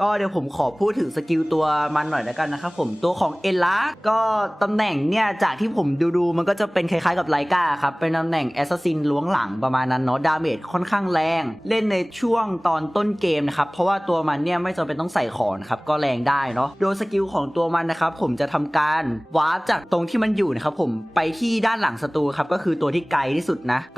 ก็เดี๋ยวผมขอพูดถึงสกิลตัวมันหน่อยแล้วกันนะครับผมตัวของเอล่าก็ตำแหน่งเนี่ยจากที่ผมดูดูๆมันก็จะเป็นคล้ายๆกับไลกาครับ เป็นตำแหน่งแอสซัสซินล้วงหลังประมาณนั้นเนาะดาเมจค่อนข้างแรง เล่นในช่วงตอนต้นเกมนะครับ เพราะว่าตัวมันเนี่ยไม่จำเป็นต้องใส่ของนครับ ก็แรงได้เนาะโดยสกิลของตัวมันนะครับผมจะทำการวาร์ปจากตรงที่มันอยู่นะครับผมไปที่ด้านหลังศัตรูครับก็คือตัวที่ไกลที่สุดนะ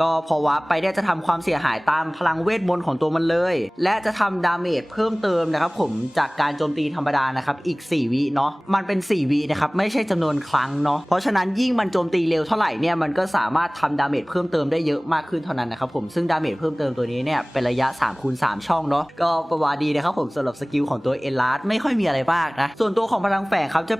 ก็พอวาร์ปไปเนี่ยจะทำความเสียหายตามพลังเวทมนต์ของตัวมันเลย และจะทำดาเมจเพิ่มเติมนะครับผมจากการโจมตีธรรมดานะครับอีก 4 วิเนาะมันเป็น 4 วินะครับไม่ใช่จำนวนครั้งเนาะเพราะฉะนั้นยิ่งมันโจมตีเร็วเท่าไหร่เนี่ยมันก็สามารถทำดาเมจเพิ่มเติมได้เยอะมากขึ้นเท่านั้นนะครับผมซึ่งดาเมจเพิ่มเติมตัวนี้เนี่ยเป็นระยะ3คูณ3ช่องเนาะก็ประวัติดีนะครับผมสำหรับสกิลของตัวเอลาร์ไม่ค่อยมีอะไรมากนะส่วนตัวของพลังแฝงครับจะ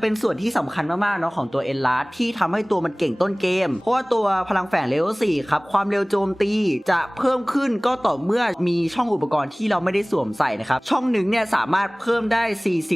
เป็นส่วนที่สำคัญมากๆเนาะของตัวเอลาร์ที่ทำให้ตัวมันเก่งต้นเกม เพราะว่าตัวพลังแฝงเลเวล4ครับความเร็วโจมตีจะเพิ่มขึ้นก็ต่อเมื่อมีช่องอุปกรณ์ที่เราไม่ได้สวมใส่นะครับช่องหนึ่งเนี่ยสามารถเพิ่มได้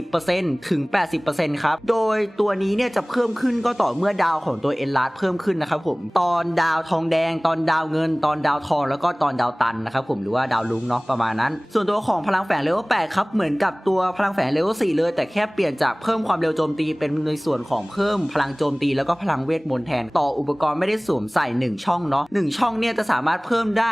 40%ถึง 80%ครับ โดยตัวนี้เนี่ยจะเพิ่มขึ้นก็ต่อเมื่อดาวของตัวเอลาร์เพิ่มขึ้นนะครับผม ตอนดาวทองแดง ตอนดาวเงิน ตอนดาวทอง แล้วก็ตอนดาวตันนะครับผม หรือว่าดาวลุงเนาะประมาณนั้น ส่วนตัวของพลังแฝงเลเวล8ครับ เหมือนกับตัวพลังแฝงเลเวล4เลย แต่แค่เปลี่ยนจากเพิ่มความเร็วโจมตีเป็นในส่วนของเพิ่มพลังโจมตีแล้วก็พลังเวทมนต์แทน ต่ออุปกรณ์ไม่ได้สวมใส่ 1 ช่องเนาะ1ช่องเนี่ยจะสามารถเพิ่มได้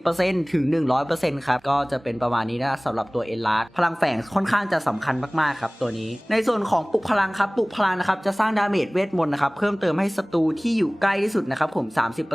60%ถึง 100%ครับ ก็จะเป็นประมาณนี้นะสำหรับตัวเอลาร์พลังแฝงค่อนข้างจะสำคัญมากๆครับตัวนี้ ในส่วนของปลุกพลังครับปลุกพลังนะครับจะสร้างดาเมจเวทมนต์นะครับเพิ่มเติมให้ศัตรูที่อยู่ใกล้ที่สุดนะครับผม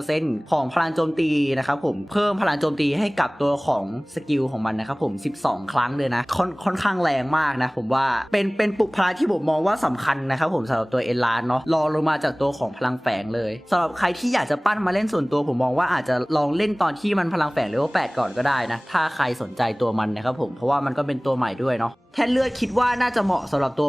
30%ของพลังโจมตีนะครับผมเพิ่มพลังโจมตีให้กับตัวของสกิลของมันนะครับผม 12 ครั้งเลยนะค่อนค่อนข้างแรงมากนะผมว่าเป็นเป็นปลุกพลังที่ผมมองว่าสำคัญนะครับผมสำหรับตัวเอลานเนาะรอลงมาจากตัวของพลังแฝงเลยสำหรับใครที่อยากจะปั้นมาเล่นส่วนตัวผมมองว่าอาจจะลองเล่นตอนที่มันพลังแฝงเลเวล8ก่อนก็ได้นะถ้าใครสนใจตัวมันนะครับผมเพราะว่ามันก็เป็นตัวใหม่ด้วยเนาะแท่นเลือดคิดว่าน่าจะเหมาะสำหรับตัว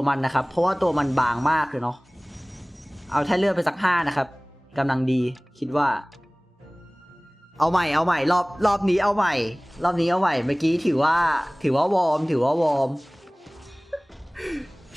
มันนะครับ เพราะว่าตัวมันบางมากเลยเนาะเอาแท่นเลือดไปสักห้านะครับกำลังดีคิดว่า เอาใหม่เอาใหม่รอบรอบนี้เอาใหม่ รอบนี้เอาใหม่เมื่อกี้ถือว่า ถือว่าวอร์มถือว่าวอร์ม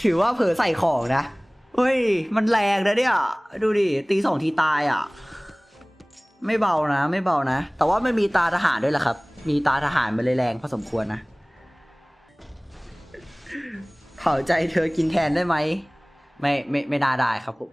ถือว่าเผลอใส่ของนะเฮ้ย มันแรงนะเนี่ย ดูดิ ตีสองทีตายอะ ไม่เบานะ ไม่เบานะ แต่ว่าไม่มีตาทหารด้วยแหละครับ มีตาทหารมันเลยแรงพอสมควรนะ เผาใจเธอกินแทนได้ไหม ไม่ไม่ไม่น่าได้ครับผม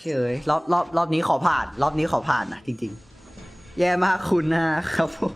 เฉยรอบรอบรอบนี้ขอผ่าน รอบนี้ขอผ่านนะจริง ๆ แย่มากคุณนะครับผม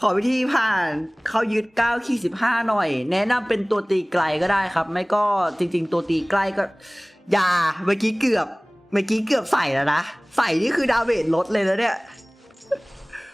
ขอวิธีผ่านเขายึด9ขีด15 หน่อย แนะนำเป็นตัวตีไกลก็ได้ครับ ไม่ก็จริง ๆ ตัวตีใกล้ก็อย่าเมื่อกี้เกือบ เมื่อกี้เกือบใส่แล้วนะ ใส่นี่คือดาเมจลดเลยแล้วเนี่ย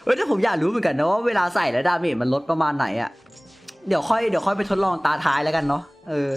เฮ้ยแต่ผมอยากรู้เหมือนกันนะว่าเวลาใส่แล้วดาเมจมันลดประมาณไหนอะเดี๋ยวค่อยเดี๋ยวค่อยไปทดลองตาท้ายแล้วกันเนาะเออ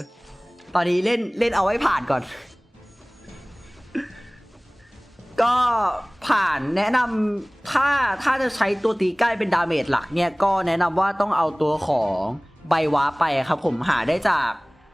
ตอนนี้เล่นเล่นเอาไว้ผ่านก่อน ก็ผ่านแนะนำถ้าถ้าจะใช้ตัวตีใกล้เป็นดาเมจหลักเนี่ยก็แนะนำว่าต้องเอาตัวของใบว้าไปครับ ผมหาได้จาก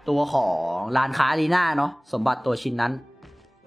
ตัวของร้านค้าอารีน่าเนาะสมบัติตัวชิ้นนั้น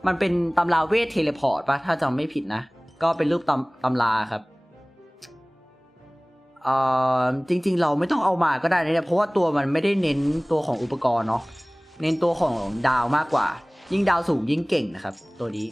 มันเป็นตำราเวทเทเลพอร์ตปะถ้าจำไม่ผิดนะ ก็เป็นรูปตำตำราครับ จริง ๆ เราไม่ต้องเอามาก็ได้นะเนี่ยเพราะว่าตัวมันไม่ได้เน้นตัวของอุปกรณ์เนาะเน้นตัวของดาวมากกว่า ยิ่งดาวสูงยิ่งเก่งนะครับ ตัวนี้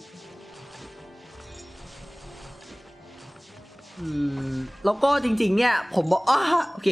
แล้วก็จริง ๆ เนี่ย ผมบอกอ้าโอเค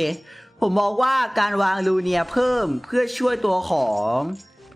ผมบอกว่าการวางลูเนียเพิ่มเพื่อช่วยตัวของ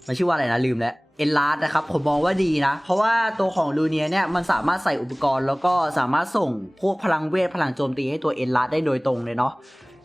มันชื่อว่าอะไรนะลืมแล้ว เอ็นลาร์นะครับผมมองว่าดีนะ เพราะว่าตัวของลูเนียเนี่ยมันสามารถใส่อุปกรณ์ แล้วก็สามารถส่งพวกพลังเวทพลังโจมตีให้ตัวเอ็นลาร์ได้โดยตรงเลยเนาะ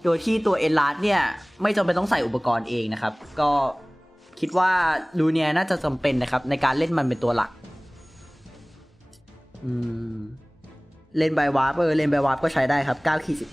โดยที่ตัวเอ็นลาร์เนี่ยไม่จำเป็นต้องใส่อุปกรณ์เองนะครับ ก็คิดว่าลูเนียน่าจะจำเป็นนะครับ ในการเล่นมันเป็นตัวหลักอืมเลนไบวาร์ปเออเลนไบวาร์ปก็ใช้ได้ครับ9ขีด15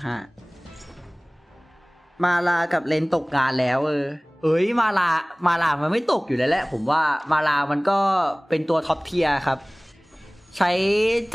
มาลากับเลนตกงานแล้วเออ เอ้ยมาลามาลามันไม่ตกอยู่แล้วแหละ ผมว่ามาลามันก็เป็นตัวท็อปเทียร์ครับ ใช้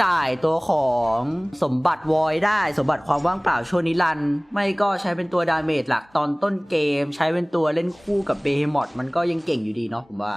จ่ายตัวของสมบัติวอยได้ สมบัติความว่างเปล่าช่วนิรันไม่ก็ใช้เป็นตัวดาเมจหลักตอนต้นเกม ใช้เป็นตัวเล่นคู่กับเบฮมอดมันก็ยังเก่งอยู่ดีเนาะผมว่า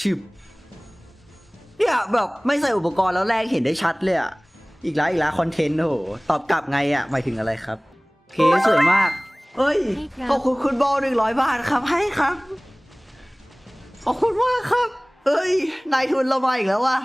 ชึบเนี่ยแบบไม่ใส่อุปกรณ์แล้วแรกเห็นได้ชัดเลยอะอีกแล้วอีกแล้วคอนเทนต์โอ้โหตอบกลับไงอะหมายถึงอะไรครับ เพสวยมาก เฮ้ยให้ครับ ขอบคุณคุณบอลหนึ่งร้อยบาทครับให้ครับ ขอบคุณมากครับเฮ้ยนายทุนเรามาอีกแล้วว่ะ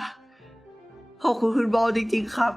ขอบคุณคุณบอลจริง ๆ ครับ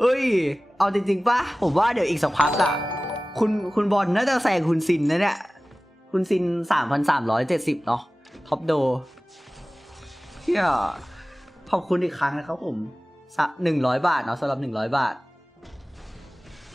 เฮ้ย เอาจริงๆป่ะผมว่าเดี๋ยวอีกสักพักอะคุณคุณบอลน่าจะแซงคุณซินนะเนี่ยคุณซินสามพันสามร้อยเจ็ดสิบเนาะท็อปโดเฮียขอบคุณอีกครั้งนะครับผมหนึ่งร้อยบาทเนาะสำหรับหนึ่งร้อยบาท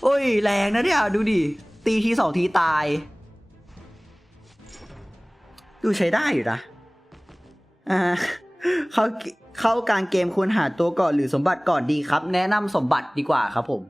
โอ้ย แรงนะเนี่ย ดูดิ ตีทีสองทีตาย ดูใช้ได้อยู่นะอ่าเขาเข้ากางเกมควรหาตัวก่อนหรือสมบัติก่อนดีครับ แนะนำสมบัติดีกว่าครับผม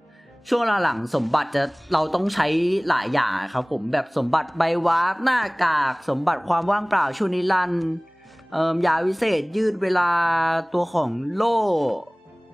ช่วงหลังๆสมบัติจะเราต้องใช้หลายอย่างครับผมแบบสมบัติใบวาร์ปหน้ากาก สมบัติความว่างเปล่าชุนิรันยาวิเศษยืดเวลาตัวของโล่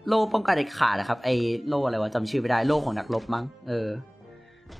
โล่ป้องกันเด็ดขาดนะครับไอโล่อะไรวะจำชื่อไม่ได้โล่ของนักรบมั้งเออ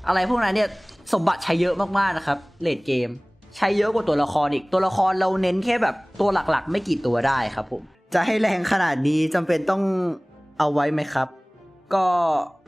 อะไรพวกนั้นเนี่ยสมบัติใช้เยอะมากๆนะครับเลดเกม ใช้เยอะกว่าตัวละครอีกตัวละครเราเน้นแค่แบบตัวหลักๆ ไม่กี่ตัวได้ครับผมจะให้แรงขนาดนี้จำเป็นต้องเอาไว้ไหมครับ ก็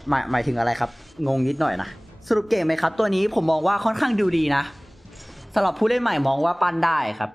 หมายหมายถึงอะไรครับ งงนิดหน่อยนะสรุปเก่งไหมครับ ตัวนี้ผมมองว่าค่อนข้างดูดีนะสำหรับผู้เล่นใหม่มองว่าปั้นได้ครับ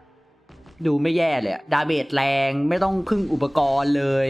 ดูไม่แย่เลยดาเมจแรงไม่ต้องพึ่งอุปกรณ์เลย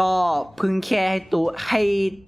ก็พึ่งแค่ให้ตัวให้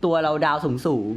ตัวเราดาวสูงสูง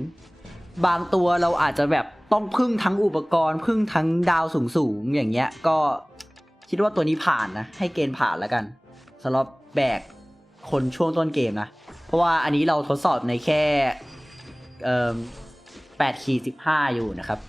บางตัวเราอาจจะแบบต้องพึ่งทั้งอุปกรณ์ พึ่งทั้งดาวสูงสูงอย่างเงี้ย ก็คิดว่าตัวนี้ผ่านนะ ให้เกณฑ์ผ่านแล้วกันสำหรับแบกคนช่วงต้นเกมนะ เพราะว่าอันนี้เราทดสอบในแค่เอ่อแปดขีดสิบห้าอยู่นะครับ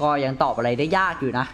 ก็ยังตอบอะไรได้ยากอยู่นะ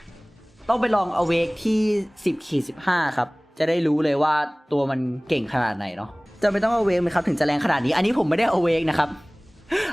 ต้องไปลองเอาเวกที่สิบขีดสิบห้าครับ จะได้รู้เลยว่าตัวมันเก่งขนาดไหนเนาะ จะไม่ต้องเอาเวกไหมครับถึงจะแรงขนาดนี้ อันนี้ผมไม่ได้เอาเวกนะครับ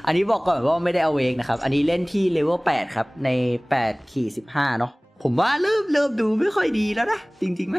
อันนี้บอกก่อนว่าไม่ได้เอาเวกนะครับ อันนี้เล่นที่เลเวล8ครับ ใน8ขีด15 เนาะ ผมว่าเริ่มเริ่มดูไม่ค่อยดีแล้วนะ จริงๆไหม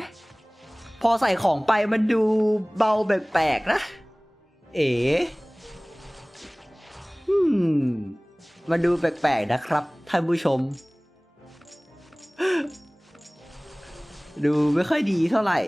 พอใส่ของไปมันดูเบาแปลกๆนะ เอ๋อืมมันดูแปลกๆนะครับท่านผู้ชม ดูไม่ค่อยดีเท่าไหร่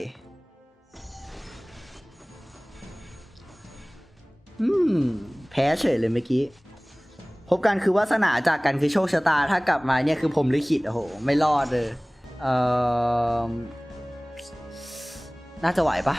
อืม แพ้เฉยเลยเมื่อกี้ พบกันคือวาสนาจากกันคือโชคชะตา ถ้ากลับมาเนี่ยคือผมลิขิตโอ้โห ไม่รอดเลย เอ่อ น่าจะไหวปะ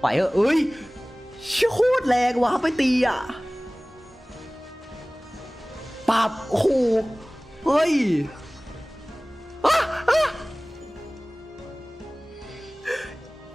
ไหวเอเอ้ยเชี่ยโคตรแรงว่ะไปตีอะปับโอ้โหเฮ้ย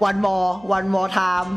วันมอวันมอไทม์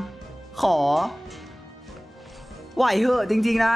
ขอ ไหวเหอะจริง ๆ นะ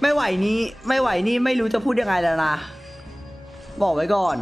ไม่ไหวนี้ไม่ไหวนี่ไม่รู้จะพูดยังไงแล้วนะ บอกไว้ก่อน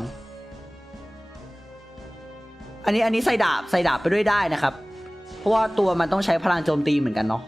อันนี้อันนี้ใส่ดาบใส่ดาบไปด้วยได้นะครับ เพราะว่าตัวมันต้องใช้พลังโจมตีเหมือนกันเนาะ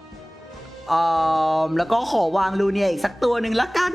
ออแล้วก็ขอวางลูเนียอีกสักตัวหนึ่งละกัน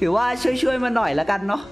ถือว่าช่วยช่วยๆมาหน่อยละกันเนาะ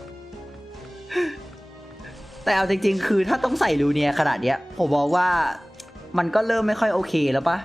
แต่เอาจริงๆ คือถ้าต้องใส่ลูเนียขนาดเนี้ยผมบอกว่ามันก็เริ่มไม่ค่อยโอเคแล้วปะ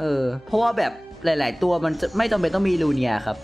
เออ เพราะว่าแบบหลาย ๆ ตัวมันจะไม่จำเป็นต้องมีลูเนียครับ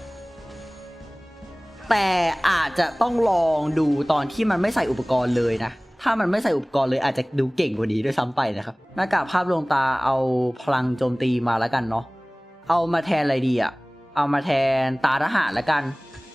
แต่อาจจะต้องลองดูตอนที่มันไม่ใส่อุปกรณ์เลยนะ ถ้ามันไม่ใส่อุปกรณ์เลยอาจจะดูเก่งกว่านี้ด้วยซ้ำไปนะครับ หน้ากากภาพลวงตาเอาพลังโจมตีมาแล้วกันเนาะ เอามาแทนอะไรดีอะเอามาแทนตาทหารแล้วกัน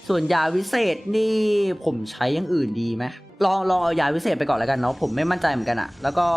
ส่วนยาวิเศษนี่ผมใช้อย่างอื่นดีไหมลองลองเอายาวิเศษไปก่อนแล้วกันเนาะผมไม่มั่นใจเหมือนกันอะแล้วก็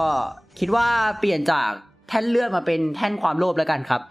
คิดว่าเปลี่ยนจาก แท่นเลือดมาเป็นแท่นความโลภแล้วกันครับ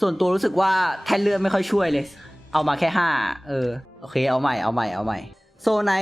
ส่วนตัวรู้สึกว่าแท่นเลือดไม่ค่อยช่วยเลย เอามาแค่ห้าเออโอเคเอาใหม่เอาใหม่เอาใหม่ โซไน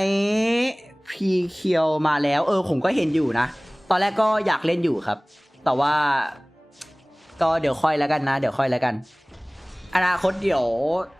พีเคียวมาแล้ว เออผมก็เห็นอยู่นะ ตอนแรกก็อยากเล่นอยู่ครับ แต่ว่า ก็เดี๋ยวค่อยแล้วกันนะ เดี๋ยวค่อยแล้วกัน อนาคตเดี๋ยว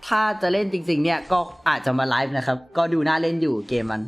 ถ้าจะเล่นจริง ๆ เนี่ยก็อาจจะมาไลฟ์นะครับ ก็ดูน่าเล่นอยู่เกมมัน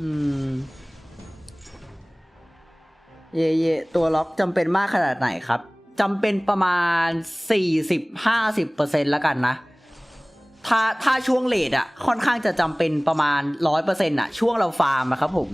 อืม เย่เย่ตัวล็อกจำเป็นมากขนาดไหนครับจำเป็นประมาณ 40-50%แล้วกันนะ ถ้าถ้าช่วงเลทอะค่อนข้างจะจำเป็นประมาณ 100%อะช่วงเราฟาร์มอะครับผม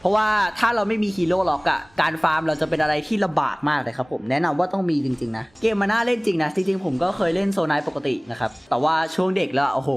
เพราะว่าถ้าเราไม่มีฮีโร่ล็อกอะการฟาร์มเราจะเป็นอะไรที่ลำบากมากเลยครับผม แนะนำว่าต้องมีจริง ๆ นะ เกมมันน่าเล่นจริงนะ จริง ๆ ผมก็เคยเล่นโซนไนปกตินะครับ แต่ว่าช่วงเด็กแล้วโอ้โห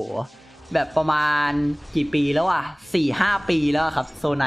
แบบประมาณกี่ปีแล้วอะสี่ห้าปีแล้วครับโซนไน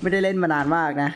ไม่ได้เล่นมานานมากนะ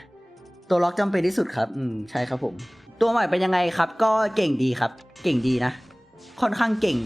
ตัวล็อกจำเป็นที่สุดครับ อืมใช่ครับผม ตัวใหม่เป็นยังไงครับ ก็เก่งดีครับ เก่งดีนะ ค่อนข้างเก่ง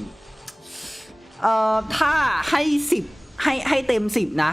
เอ่อถ้าให้สิบให้ให้เต็มสิบนะ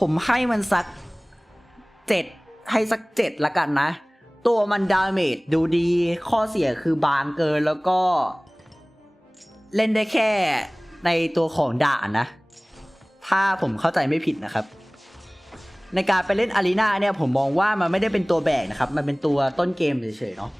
ผมให้มันสักเจ็ดให้สักเจ็ดละกันนะ ตัวมันดาเมจดูดี ข้อเสียคือบางเกินแล้วก็ เล่นได้แค่ในตัวของด่านนะ ถ้าผมเข้าใจไม่ผิดนะครับ ในการไปเล่นอารีนาเนี่ยผมมองว่ามันไม่ได้เป็นตัวแบกนะครับ มันเป็นตัวต้นเกมเฉยๆเนาะ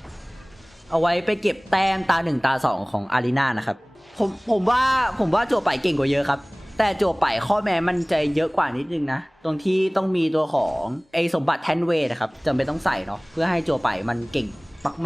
เอาไว้ไปเก็บแต้มตาหนึ่งตาสองของอารีนานะครับผมผมว่าผมว่าโจวไปเก่งกว่าเยอะครับ แต่โจวไปข้อแม้มันจะเยอะกว่านิดนึงนะ ตรงที่ต้องมีตัวของไอสมบัติแทนเวทนะครับจำเป็นต้องใส่เนาะเพื่อให้โจวไปมันเก่ง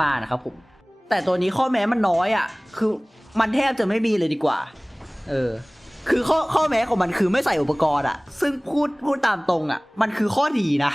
มากๆนะครับผมแต่ตัวนี้ข้อแม้มันน้อยอะ่ะ คือมันแทบจะไม่มีเลยดีกว่า เออ คือข้อข้อแม้ของมันคือไม่ใส่อุปกรณ์อะซึ่งพูดพูดตามตรงอะมันคือข้อดีนะ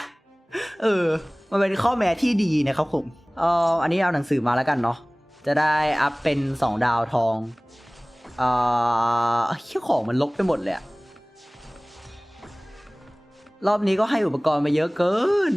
เออ มันเป็นข้อแม้ที่ดีนะครับผมเอออันนี้เอาหนังสือมาแล้วกันเนาะจะได้อัพเป็นสองดาวทองเอ่อเหี้ยของมันลกไปหมดเลยอะรอบนี้ก็ให้อุปกรณ์มาเยอะเกิน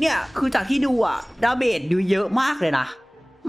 เนี่ยคือจากที่ดูอะดาเมจดูเยอะมากเลยนะ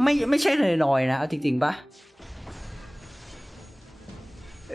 ไม่ไม่ใช่น้อยๆนะ เอาจริงๆปะ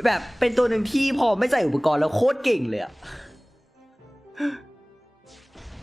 แบบเป็นตัวหนึ่งที่พอไม่ใส่อุปกรณ์แล้วโคตรเก่งเลยอะ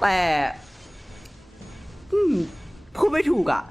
แต่พูดไม่ถูกอะ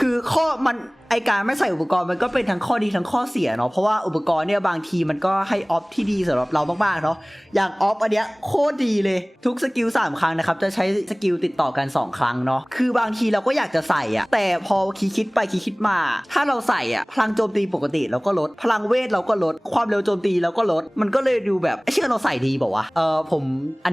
คือข้อมันไอการไม่ใส่อุปกรณ์มันก็เป็นทั้งข้อดีทั้งข้อเสียเนาะเพราะว่าอุปกรณ์เนี่ยบางทีมันก็ให้ออฟที่ดีสำหรับเรามากๆเนาะอย่างออฟอันเนี้ยโคตรดีเลยทุกสกิล3ครั้งนะครับจะใช้สกิลติดต่อกัน 2 ครั้งเนาะคือบางทีเราก็อยากจะใส่อะแต่พอคิดคิดไปคิดคิดมา ถ้าเราใส่อะพลังโจมตีปกติเราก็ลด พลังเวทเราก็ลด ความเร็วโจมตีเราก็ลด มันก็เลยดูแบบเชื่อเราใส่ดีบอกว่าวะเออผมอัน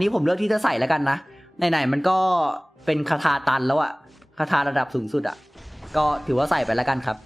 นี้ผมเลือกที่จะใส่แล้วกันนะไหนๆมันก็เป็นคาถาตันแล้วอะคาถาระดับสูงสุดอะ ก็ถือว่าใส่ไปแล้วกันครับ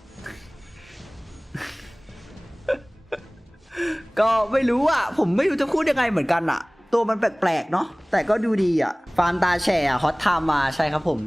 ก็ไม่รู้อะ ผมไม่รู้จะพูดยังไงเหมือนกันอะ ตัวมันแปลกๆเนาะแต่ก็ดูดีอะ ฟาร์มตาแชร์ฮอตไทม์มาใช่ครับผม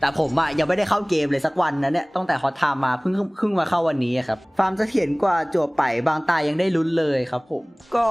แต่ผมอะยังไม่ได้เข้าเกมเลยสักวันนะเนี่ยตั้งแต่ฮอตไทม์มาเพิ่งเพิ่งมาเข้าวันนี้ครับ ฟาร์มเสถียรกว่าจั่วไปบางตายังได้ลุ้นเลยครับ ผม ก็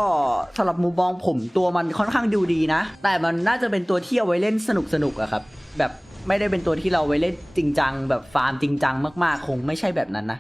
สำหรับมุมมองผมตัวมันค่อนข้างดูดีนะ แต่มันน่าจะเป็นตัวที่เอาไว้เล่นสนุกสนุกๆอะครับ แบบ ไม่ได้เป็นตัวที่เราไว้เล่นจริงจังแบบฟาร์มจริงจังมากๆ คงไม่ใช่แบบนั้นนะ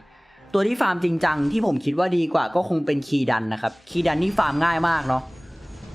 ตัวที่ฟาร์มจริงจังที่ผมคิดว่าดีกว่าก็คงเป็นคีดันนะครับคีดันนี่ฟาร์มง่ายมากเนาะ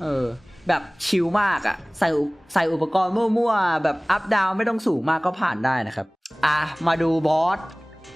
เออแบบชิลมากอะใส่ใส่อุปกรณ์มั่วๆ แบบอัพดาวไม่ต้องสูงมากก็ผ่านได้นะครับ อะ มาดูบอส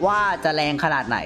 ว่าจะแรงขนาดไหน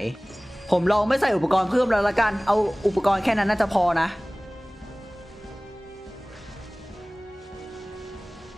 ผมลองไม่ใส่อุปกรณ์เพิ่มแล้วละกัน เอาอุปกรณ์แค่นั้นน่าจะพอนะ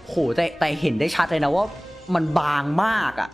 โหแต่แต่เห็นได้ชัดเลยนะว่า มันบางมากอะ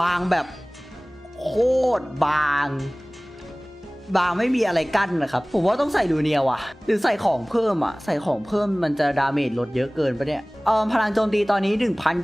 บางแบบโคตรบาง บางไม่มีอะไรกั้นนะครับ ผมว่าต้องใส่ลูเนียว่ะ หรือใส่ของเพิ่มอะใส่ของเพิ่มมันจะดาเมจลดเยอะเกินปะเนี่ยเออพลังโจมตีตอนนี้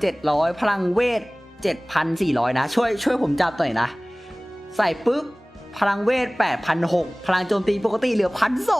1,700 พลังเวท 7,400 นะ ช่วยช่วยผมจับหน่อยนะ ใส่ปุ๊บพลังเวท8,600พลังโจมตีปกติเหลือ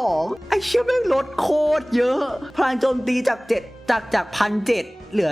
1,200ไอ้เชี่ยแม่งลดโคตรเยอะ พลังโจมตีจาก 7 จากจาก1,700เหลือ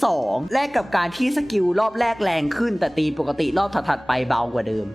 1,200แลกกับการที่สกิลรอบแรกแรงขึ้น แต่ตีปกติรอบถัดๆไปเบากว่าเดิม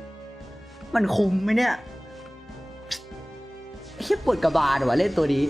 มันคุ้มไหมเนี่ยเฮียปวดกระบาลว่ะเล่นตัวนี้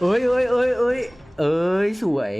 เอ้ยเอ้ยเอ้ยเอ้ยเอ้ยสวย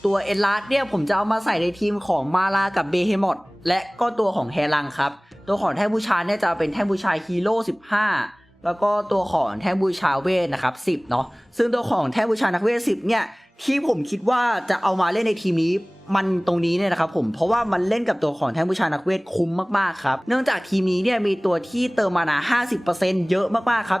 ตัวเอลาร์เนี่ยผมจะเอามาใส่ในทีมของมาลากับเบเฮมอดและก็ตัวของแฮลังครับ ตัวของแท่งบูชาเนี่ยจะเป็นแท่งบูชาฮีโร่15 แล้วก็ตัวของแท่งบูชาเวทนะครับ10เนาะซึ่งตัวของแท่งบูชานักเวท10เนี่ยที่ผมคิดว่าจะเอามาเล่นในทีมนี้มันตรงนี้เนี่ยนะครับผมเพราะว่ามันเล่นกับตัวของแท่งบูชานักเวทคุ้มมากๆครับเนื่องจากทีมนี้เนี่ยมีตัวที่เติมมานา 50%เยอะมากๆครับ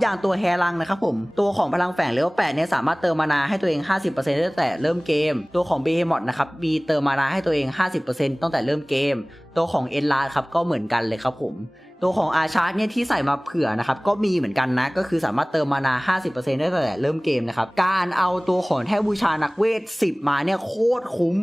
อย่างตัวแฮลังนะครับผมตัวของพลังแฝงเลเวล8เนี่ยสามารถเติมมานาให้ตัวเอง 50%ตั้งแต่เริ่มเกม ตัวของเบมอดนะครับมีเติมมานาให้ตัวเอง 50%ตั้งแต่เริ่มเกม ตัวของเอ็นลาครับก็เหมือนกันเลยครับผม ตัวของอาชาร์เนี่ยที่ใส่มาเผื่อนะครับก็มีเหมือนกันนะ ก็คือสามารถเติมมานา 50%ได้ตั้งแต่เริ่มเกมนะครับ การเอาตัวของแท่บูชานักเวท 10 มาเนี่ยโคตรคุ้ม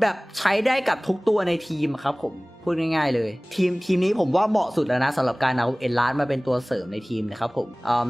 แบบใช้ได้กับทุกตัวในทีมครับผม พูดง่ายๆเลย ทีมทีมนี้ผมว่าเหมาะสุดแล้วนะสำหรับการเอาเอ็นลาร์มาเป็นตัวเสริมในทีมนะครับผม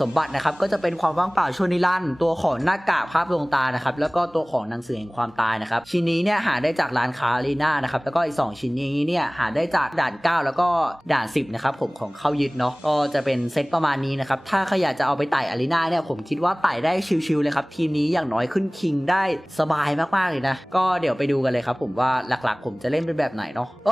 สมบัตินะครับก็จะเป็นความว่างเปล่าชวนิรันตัวของหน้ากากภาพดวงตานะครับแล้วก็ตัวของหนังสือแห่งความตายนะครับชิ้นนี้เนี่ยหาได้จากร้านค้าลีน่านะครับแล้วก็อีก 2 ชิ้นนี้เนี่ยหาได้จากด่าน 9 แล้วก็ด่าน 10นะครับผมของเข้ายึดเนาะก็จะเป็นเซตประมาณนี้นะครับถ้าใครอยากจะเอาไปไต่อารีนาเนี่ยผมคิดว่าไต่ได้ชิวๆเลยครับทีมนี้อย่างน้อยขึ้นคิงได้สบายมากๆเลยนะก็เดี๋ยวไปดูกันเลยครับผมว่าหลักๆ ผมจะเล่นเป็นแบบไหนเนาะเอ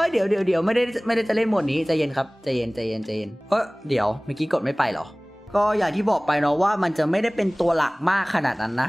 อเออเดี๋ยวเดี๋ยวเดี๋ยวไม่ได้ไม่ได้จะเล่นโหมดนี้ใจเย็นครับใจเย็นใจเย็นใจเย็นเออเดี๋ยวเมื่อกี้กดไม่ไปหรอ ก็อย่างที่บอกไปเนาะว่ามันจะไม่ได้เป็นตัวหลักมากขนาดนั้นนะ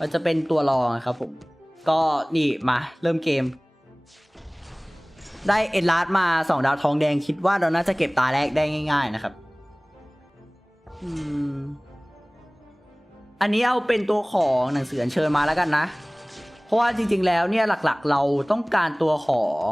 มันจะเป็นตัวรองครับผม ก็นี่มาเริ่มเกม ได้เอ็ดลาร์ดมาสองดาวทองแดงคิดว่าเราน่าจะเก็บตาแรกได้ง่าย ๆนะครับ อืม อันนี้เอาเป็นตัวของหนังสืออัญเชิญมาแล้วกันนะ เพราะว่าจริง ๆ แล้วเนี่ยหลัก ๆ เราต้องการตัวของ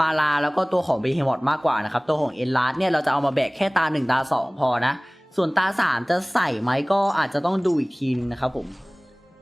มาลาแล้วก็ตัวของเบเฮมอดมากกว่านะครับตัวของเอ็นลาร์เนี่ยเราจะเอามาแบกแค่ตาหนึ่งตาสองพอนะ ส่วนตาสามจะใส่ไหมก็อาจจะต้องดูอีกทีนึงนะครับผม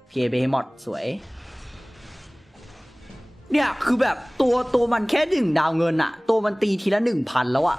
เพเบเฮมอดสวยเนี่ยคือแบบตัวตัวมันแค่หนึ่งดาวเงินอะตัวมันตีทีละหนึ่งพันแล้วอะ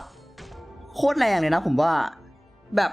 โคตรแรงเลยนะผมว่าแบบ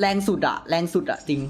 แรงสุดอะแรงสุดอะจริง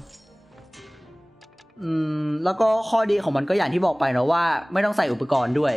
อืม แล้วก็ข้อดีของมันก็อย่างที่บอกไปนะว่า ไม่ต้องใส่อุปกรณ์ด้วย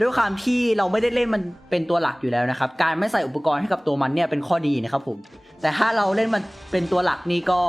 ด้วยความที่เราไม่ได้เล่นมันเป็นตัวหลักอยู่แล้วนะครับ การไม่ใส่อุปกรณ์ให้กับตัวมันเนี่ยเป็นข้อดีนะครับผม แต่ถ้าเราเล่นมันเป็นตัวหลักนี่ก็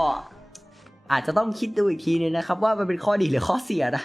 อาจจะต้องคิดดูอีกทีนึงนะครับ ว่ามันเป็นข้อดีหรือข้อเสียนะ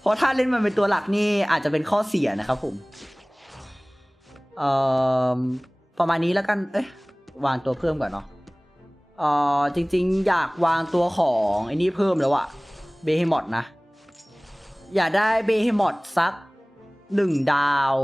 เพราะถ้าเล่นมันเป็นตัวหลักนี่อาจจะเป็นข้อเสียนะครับผม เอ่อประมาณนี้แล้วกัน เอ้ยวางตัวเพิ่มก่อนเนาะเอ่อจริง ๆ อยากวางตัวของไอ้นี่เพิ่มแล้วอะเบเฮมอดนะ อยากได้เบเฮมอดสัก หนึ่งดาว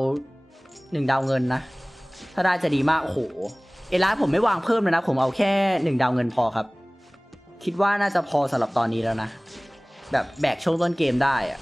หนึ่งดาวเงินนะ ถ้าได้จะดีมากโอ้โหเอลาผมไม่วางเพิ่มเลยนะ ผมเอาแค่หนึ่งดาวเงินพอครับ คิดว่าน่าจะพอสำหรับตอนนี้แล้วนะ แบบแบกช่วงต้นเกมได้อะ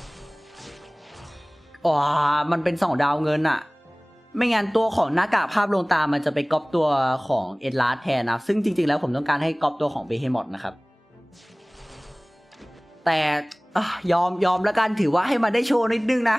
อ๋อมันเป็นสองดาวเงินอะไม่งั้นตัวของหน้ากากภาพลวงตา มันจะไปก๊อปตัวของเอ็ดลาร์แทนนะ ซึ่งจริงๆแล้วผมต้องการให้ก๊อปตัวของเบเฮมอดนะครับ แต่อยอมยอมแล้วกันถือว่าให้มันได้โชว์นิดนึงนะ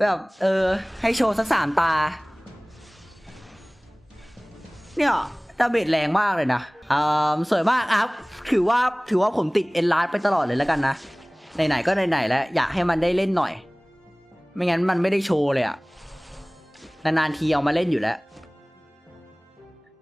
แบบเออ ให้โชว์สักสามตา เนี่ยดาเมจแรงมากเลยนะอ่าสวยมากครับ ถือว่าถือว่าผมติดเอ็นลาร์ไปตลอดเลยแล้วกันนะ ไหนๆก็ไหนๆแล้ว อยากให้มันได้เล่นหน่อย ไม่งั้นมันไม่ได้โชว์เลยอะนานๆทีเอามาเล่นอยู่แล้ว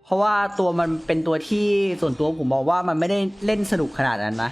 เพราะว่าตัวมันเป็นตัวที่ส่วนตัวผมมองว่ามันไม่ได้เล่นสนุกขนาดนั้นนะ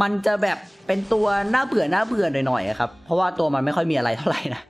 มันจะแบบเป็นตัวหน่าเบื่อน่าเบื่อหน่อยๆอะครับ เพราะว่าตัวมันไม่ค่อยมีอะไรเท่าไหร่นะ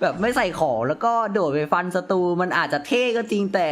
แบบไม่ใส่ของแล้วก็โดดไปฟันศัตรูมันอาจจะเท่ก็จริงแต่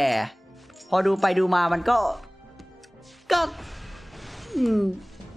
พอดูไปดูมามันก็ ก็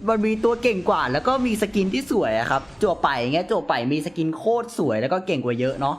มันมีตัวเก่งกว่า แล้วก็มีสกินที่สวยอะครับจั่วไปอย่างเงี้ยจั่วไปมีสกินโคตรสวยแล้วก็เก่งกว่าเยอะเนาะ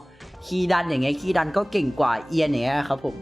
คีดันอย่างเงี้ยคีดันก็เก่งกว่าเอียนอย่างเงี้ยครับผม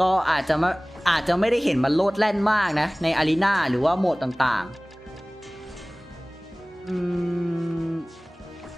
ก็อาจจะมา อาจจะไม่ได้เห็นมันโลดแล่นมากนะ ในอารีนาหรือว่าโหมดต่างๆ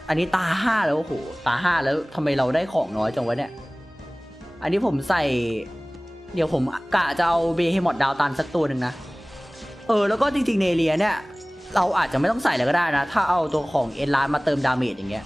อันนี้ตาห้าแล้วโอ้โหตาห้าแล้วทำไมเราได้ของน้อยจังวะเนี่ย อันนี้ผมใส่ เดี๋ยวผมกะจะเอาเบเฮมอดดาวตันสักตัวหนึ่งนะ เออ แล้วก็จริงๆเนเรียเนี่ย เราอาจจะไม่ต้องใส่เลยก็ได้นะ ถ้าเอาตัวของเอ็นลาร์มาเติมดาเมจอย่างเงี้ย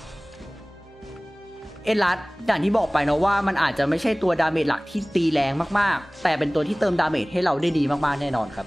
เอ็นลัดอย่างที่บอกไปนะว่ามันอาจจะไม่ใช่ตัวดาเมจหลักที่ตีแรงมากๆ แต่เป็นตัวที่เติมดาเมจให้เราได้ดีมากๆแน่นอนครับ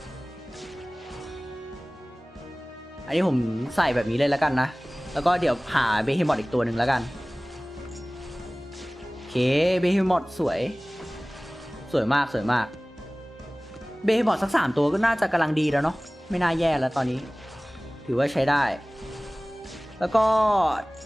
อันนี้ผมใส่แบบนี้เลยแล้วกันนะ แล้วก็เดี๋ยวหาเบเฮมอดอีกตัวหนึ่งแล้วกัน โอเคเบเฮมอดสวย สวยมากสวยมาก เบเฮมอดสักสามตัวก็น่าจะกำลังดีแล้วเนาะ ไม่น่าแย่แล้วตอนนี้ ถือว่าใช้ได้ แล้วก็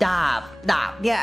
ดาบดาบเนี่ย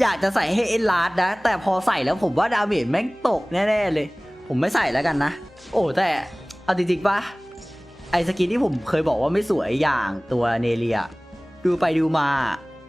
อยากจะใส่ให้เอ็นลาร์ดนะ แต่พอใส่แล้วผมว่าดาเมจแม่งตกแน่ๆเลย ผมไม่ใส่แล้วกันนะ โอ้แต่เอาจริงๆปะไอสกินที่ผมเคยบอกว่าไม่สวยอย่างตัวเนเรีย ดูไปดูมา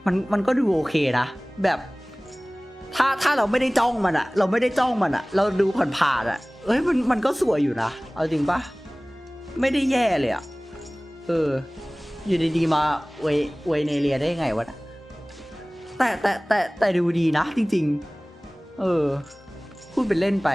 มันมันก็ดูโอเคนะ แบบ ถ้าถ้าเราไม่ได้จ้องมันอะเราไม่ได้จ้องมันอะเราดูผ่านๆอะเอ้ยมันมันก็สวยอยู่นะ เอาจริงปะไม่ได้แย่เลยอะเออ อยู่ดีๆมาเวยเวยเนเรียได้ไงวะ แต่แต่แต่แต่ดูดีนะจริง ๆ เออ พูดเป็นเล่นไป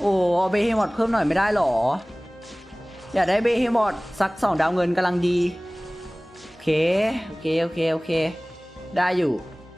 โอ้เอาเบเฮมอดเพิ่มหน่อยไม่ได้หรอ อยากได้เบเฮมอดสักสองดาวเงินกำลังดี โอเค โอเค โอเค โอเค ได้อยู่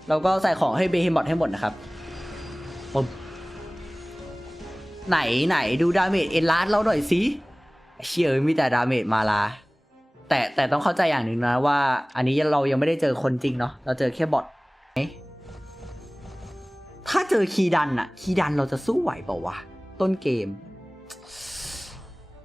เราก็ใส่ของให้เบเฮมอดให้หมดนะครับผมไหนไหนดูดาเมจเอ็นลาร์เราหน่อยสิเชื่อมีแต่ดาเมจมาลา แต่แต่ต้องเข้าใจอย่างหนึ่งนะว่า อันนี้เรายังไม่ได้เจอคนจริงเนาะเราเจอแค่บอทถ้าเจอคีย์ดันอะคีย์ดันเราจะสู้ไหวเปล่าวะต้นเกม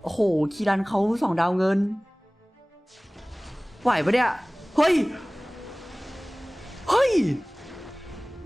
โอ้โหคีย์ดันเขาสองดาวเงิน ไหวปะเนี่ยเฮ้ยเฮ้ย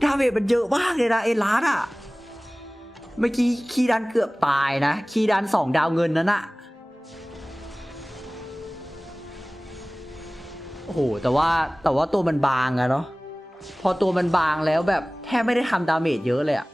ดาเมจมันเยอะมากเลยนะเอลาสอะเมื่อกี้คีดันเกือบตายนะ คีดันสองดาวเงินนั้นอะ อ้โหแต่ว่าแต่ว่าตัวมันบางอะเนาะพอตัวมันบางแล้วแบบแทบไม่ได้ทำดาเมจเยอะเลยอะ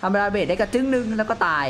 ทำดาเมจได้กระจึงนึงแล้วก็ตาย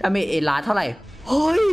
ดาเมจเอลาเท่าไหร่เฮ้ย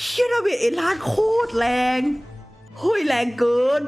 เชี่ยดาเมจเอลาโคตรแรงเฮ้ยแรงเกิน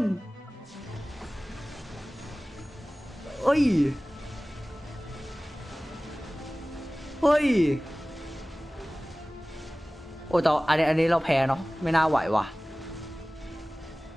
เอ้ยเฮ้ย โอ้แต่อันนี้อันนี้เราแพ้เนาะไม่น่าไหวว่ะ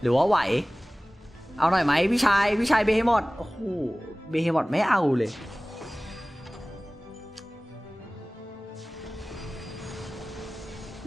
หรือว่าไหว เอาหน่อยไหมพี่ชายพี่ชายเบเฮมอดโอ้โหเบเฮมอดไม่เอาเลย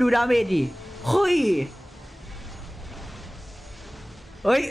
ดูดาเมจดิเฮ้ย เฮ้ย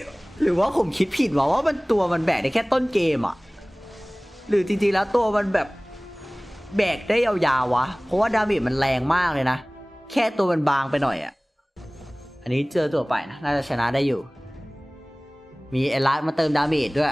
หรือว่าผมคิดผิดวะว่ามันตัวมันแบกได้แค่ต้นเกมอะหรือจริงๆแล้วตัวมันแบบแบกได้ยาวๆวะ เพราะว่าดาเมจมันแรงมากเลยนะ แค่ตัวมันบางไปหน่อยอะอันนี้เจอตัวไปนะน่าจะชนะได้อยู่ มีเอลัสมาเติมดาเมจด้วย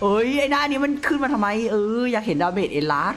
เอ้ยไอ้หน้านี้มันขึ้นมาทำไม เอออยากเห็นดาเมจเอลัส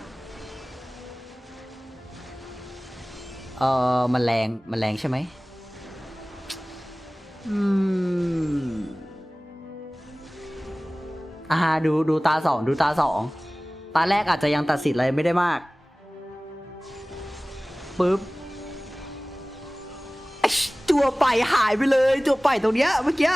เออมันแรงมันแรงใช่ไหมอืมอ่าดูดูตาสองดูตาสองตาแรกอาจจะยังตัดสินอะไรไม่ได้มาก ปึ๊บจัวไปหายไปเลยจัวไปตรงเนี้ยเมื่อกี้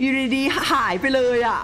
อยู่ดีๆหายไปเลยอะ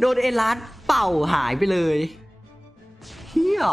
โดนเอลัสเป่าหายไปเลยเฮีย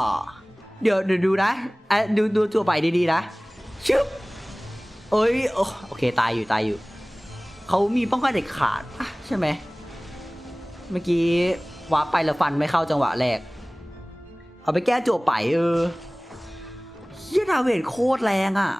เดี๋ยวเดี๋ยวดูนะอะดูดูจัวไปดีๆนะชึบเอ้ยโอโอเคตายอยู่ตายอยู่เขามีป้องกันเด็ดขาดใช่ไหมเมื่อกี้วาร์ปไปแล้วฟันไม่เข้าจังหวะแรก เอาไปแก้จั่วไปเออ เฮียดาเวทโคตรแรงอะ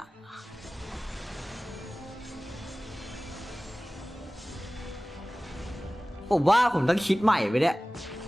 ผมว่าผมต้องคิดใหม่ไปเนี่ย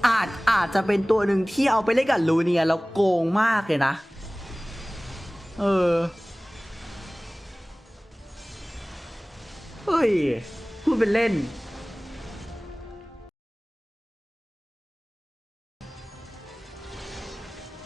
อาจอาจจะเป็นตัวหนึ่งที่เอาไปเล่นกับลูเนียแล้วโกงมากเลยนะ เออ เฮ้ย พูดเป็นเล่น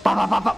ปั๊บปั๊บปั๊บ